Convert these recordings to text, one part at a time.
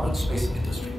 Roberts Space Industries.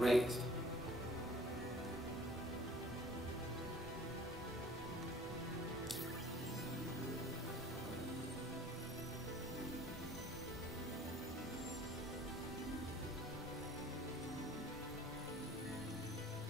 Raised.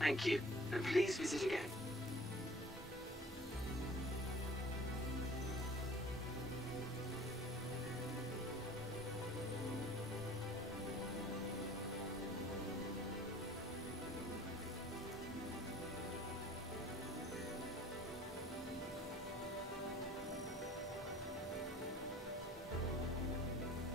Thank you, and please visit again.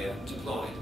Gear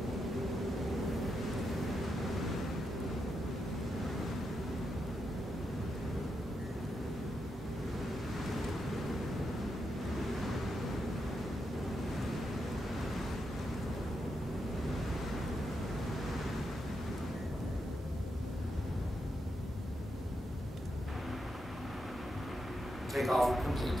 deployed. Takeoff complete. Engines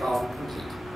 Takeoff complete. Landing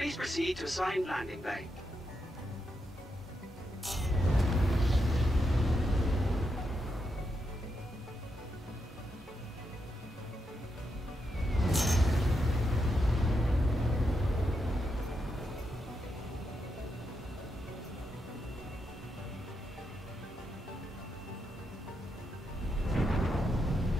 Please proceed to assigned landing bay.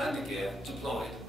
Landing gear deployed.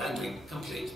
Landing complete.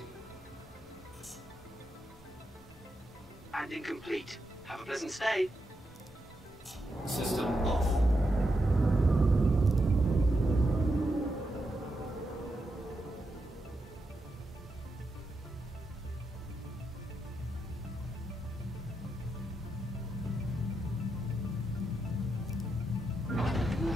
Landing complete. Have a pleasant stay.